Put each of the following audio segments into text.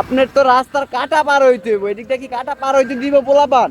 আপনার তো রাস্তার কাটা পার হইতে হইব। এদিকটা কি কাটা পার হইতে দিব পোলাপান?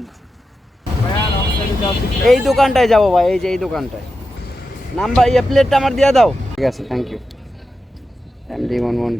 এই দোকানটায় যাব ভাই, এই যে এই দোকানটায়। নাম্বার ইয়ে প্লেটটা আমার দিয়ে দাও। ঠিক আছে থ্যাংক ইউ এমডি মন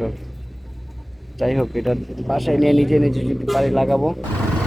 যাই হোক, এটা বাসায় নিয়ে নিজে নিজে যদি পারি লাগাবো।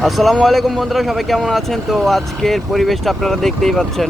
আসসালামু আলাইকুম বন্ধুরা, সবাই কেমন আছেন? তো আজকের পরিবেশটা আপনারা দেখতেই পাচ্ছেন।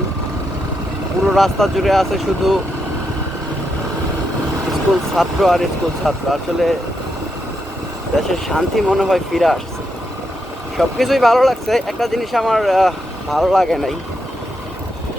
পুরো রাস্তা জুড়ে আছে শুধু স্কুল ছাত্র আর স্কুল ছাত্র। আসলে দেশের শান্তি মনে হয় ফিরে আসছে। সব কিছুই ভালো লাগছে। একটা জিনিস আমার ভালো লাগে নাই।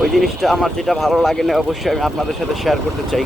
ওই জিনিসটা আমার যেটা ভালো লাগে না অবশ্যই আমি আপনাদের সাথে শেয়ার করতে চাই।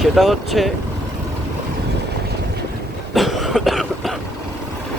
সেটা হচ্ছে,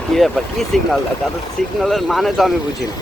কি ব্যাপার? কী সিগনাল দেয়? তাদের সিগনালের মানে তো আমি বুঝি না।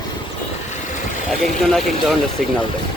এক একজন এক এক ধরনের সিগনাল দেয়।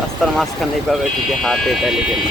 রাস্তার মাঝখানে এইভাবে যদি হাতে তাইলে কেন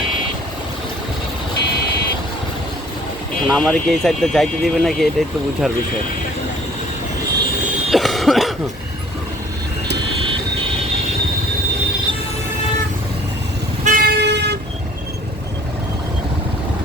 এখন আমার কি এই সাইডটা যাইতে দিবে নাকি? এটাই তো বুঝার বিষয়।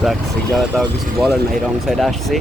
যাক সিগনালে তাও কিছু বলেন নাই, রং সাইডে আসছি।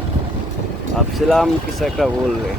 ভাবছিলাম কিছু একটা বলবে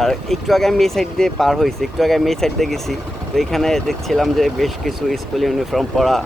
আর একটু আগে আমি এই সাইড দিয়ে পার হয়েছি, একটু আগে আমি এই সাইড দিয়ে গেছি। তো এখানে দেখছিলাম যে বেশ কিছু স্কুল ইউনিফর্ম পরা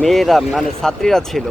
মেয়েরা মানে ছাত্রীরা ছিল।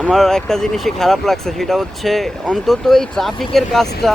আমার একটা জিনিসই খারাপ লাগছে, সেটা হচ্ছে অন্তত এই ট্রাফিকের কাজটা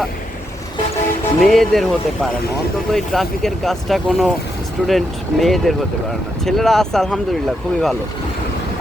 মেয়েদের হতে পারে না। অন্তত এই ট্রাফিকের কাজটা কোনো স্টুডেন্ট মেয়েদের হতে পারে না। ছেলেরা আছে, আলহামদুলিল্লাহ, খুবই ভালো।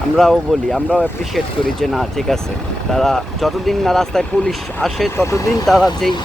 আমরাও বলি, আমরাও অ্যাপ্রিসিয়েট করি যে না, ঠিক আছে। তারা যতদিন না রাস্তায় পুলিশ আসে, ততদিন তারা যেই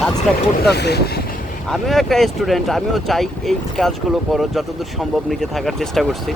কাজটা করতেছে, আমিও একটা স্টুডেন্ট আমিও চাই এই কাজগুলো করো, যতদূর সম্ভব নিজে থাকার চেষ্টা করছি।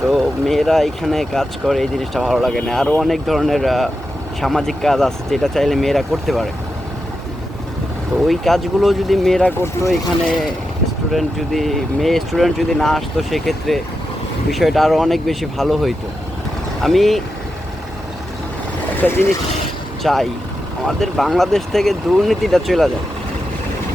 তো মেয়েরা এখানে কাজ করে, এই জিনিসটা ভালো লাগে না। আরও অনেক ধরনের সামাজিক কাজ আছে যেটা চাইলে মেয়েরা করতে পারে। তো ওই কাজগুলো যদি মেয়েরা করতো, এখানে স্টুডেন্ট যদি, মেয়ে স্টুডেন্ট যদি না আসতো, সেক্ষেত্রে বিষয়টা আরও অনেক বেশি ভালো হইতো। আমি একটা জিনিস চাই, আমাদের বাংলাদেশ থেকে দুর্নীতিটা চলে যায়।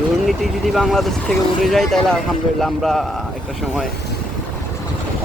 দুর্নীতি যদি বাংলাদেশ থেকে উঠে যায়, তাহলে আলহামদুলিল্লাহ আমরা একটা সময়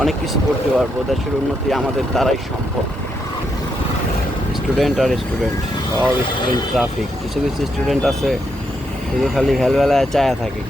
অনেক কিছু করতে পারব, দেশের উন্নতি আমাদের দ্বারাই সম্ভব। স্টুডেন্ট আর স্টুডেন্ট, সব স্টুডেন্ট ট্রাফিক। কিছু কিছু স্টুডেন্ট আছে, শুধু খালি ভ্যালবেলায় চায়া থাকে।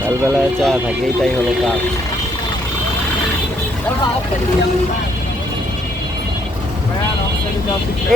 ভ্যালবেলায় চায়া থাকে এইটাই হলো কাজ।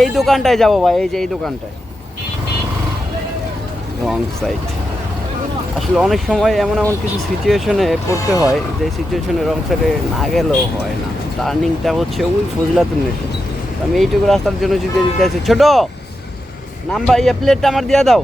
এই দোকানটায় যাব ভাই, এই যে এই দোকানটায়। রং সাইড আসলে অনেক সময় এমন এমন কিছু সিচুয়েশনে পড়তে হয়, যে সিচুয়েশনে রং সাইডে না গেলেও হয় না। টার্নিংটা হচ্ছে ওই ফজলাতুন্নেশ আমি এইটুকু রাস্তার জন্য যদি দিতে আছি ছোট! নাম্বার ইয়ে প্লেটটা আমার দিয়ে দাও।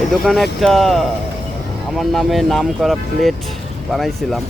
এই দোকানে একটা, আমার নামে নাম করা প্লেট বানাইছিলাম।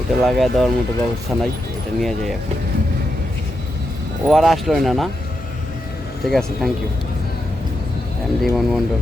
এটা লাগায় দেওয়ার মতো ব্যবস্থা নাই, এটা নিয়ে যাই এখন। ও আর আসলোই না না? ঠিক আছে থ্যাংক ইউ এমডি মন মণ্ডল।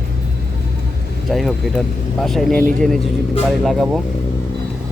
যাই হোক, এটা বাসায় নিয়ে নিজে নিজে যদি পারি লাগাবো,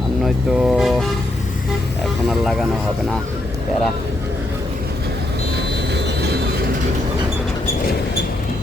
আর নয়তো এখন আর লাগানো হবে না, প্যারা।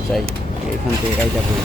যাই, এখান থেকে এটাই করি